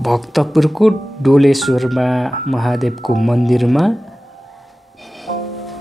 भक्तपुरको डोलेश्वरमा महादेवको मन्दिरमा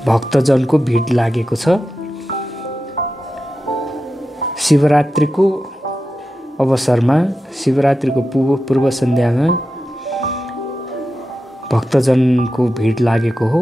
भक्तजनको भिड लागेको छ। शिवरात्रिको अवसरमा शिवरात्रिको पूर्व पूर्व सन्ध्यामा भक्तजनको भिड लागेको हो।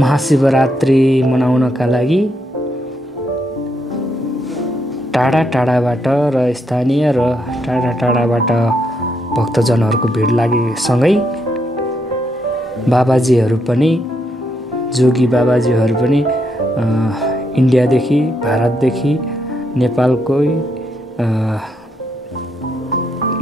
महाशिवरात्रि मनाउनका लागि टाढा टाढाबाट र स्थानीय र टाढा टाढाबाट भक्तजनहरूको भिड लागेसँगै बाबाजीहरू पनि जोगी बाबाजीहरू पनि इन्डियादेखि भारतदेखि नेपालकै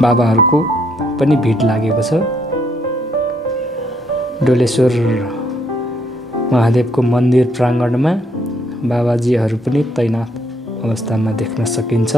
बाबाहरूको पनि भिड लागेको छ। डोलेश्वर महादेवको मन्दिर प्राङ्गणमा बाबाजीहरू पनि तैनात अवस्थामा देख्न सकिन्छ।